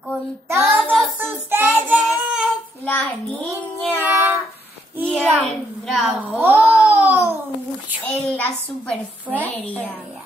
con todos ustedes, la niña y el dragón en la superferia.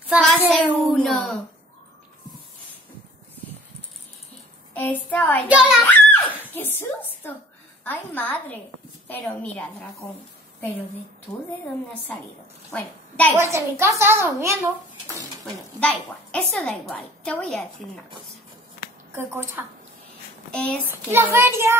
Fase 1. Estaba yo. ¡Qué susto! ¡Ay, madre! Pero mira, dragón. Pero de tú de dónde has salido. Bueno, da igual. Pues en mi casa durmiendo. Bueno, da igual. Eso da igual. Te voy a decir una cosa. ¿Qué cosa? Es que. ¡La feria!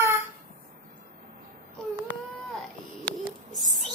Sí.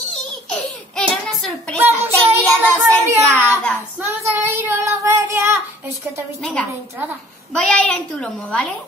Era una sorpresa. ¡Vamos Tenía a dos feria! entradas. ¡Vamos a ir a la feria! Es que te he visto Venga. una entrada. Voy a ir en tu lomo, ¿vale?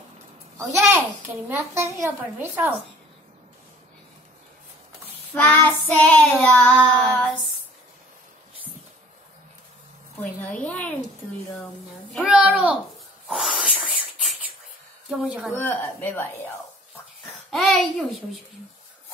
Oye, que me has pedido permiso. Fase 2. ¿Puedo ir en tu lomo? ¡Claro! Yo me he llegado. Uah, Me he mareado. ¡Ey! Yo, yo, yo.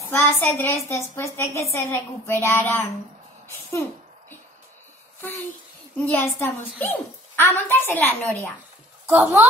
Fase 3 después de que se recuperaran. Ay, ya estamos. ¡Fin! A montarse en la noria. ¿Cómo?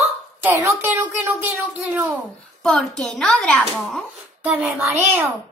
Que no, que no, que no, que no, que no. ¿Por qué no, dragón? Que me mareo.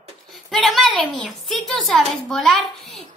Pero madre mía, si tú sabes volar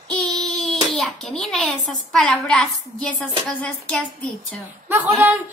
y a qué vienen esas palabras y esas cosas que has dicho. Mejor, ¿Eh?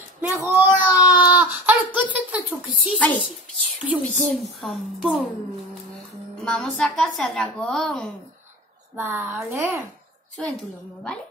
Choque, sí, Vale. sí. Pum, pum, pum. Vamos a casa, dragón. Vale. Sube en tu lomo, ¿vale?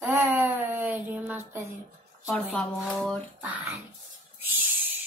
Eh, has pedido. Por Sube. favor. Vale.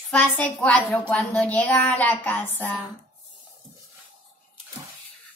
Fase 4, cuando llega a la casa.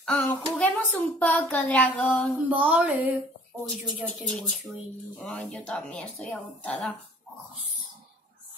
Ah, juguemos un poco, dragón. Vale. Yo ya tengo sueño. Ay, yo también estoy agotada.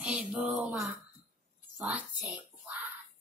Es broma. Fase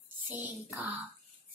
5.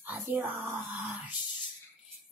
Adiós.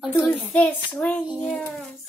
Dulces sueños.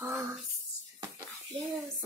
Adiós. Adiós.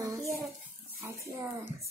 Adiós.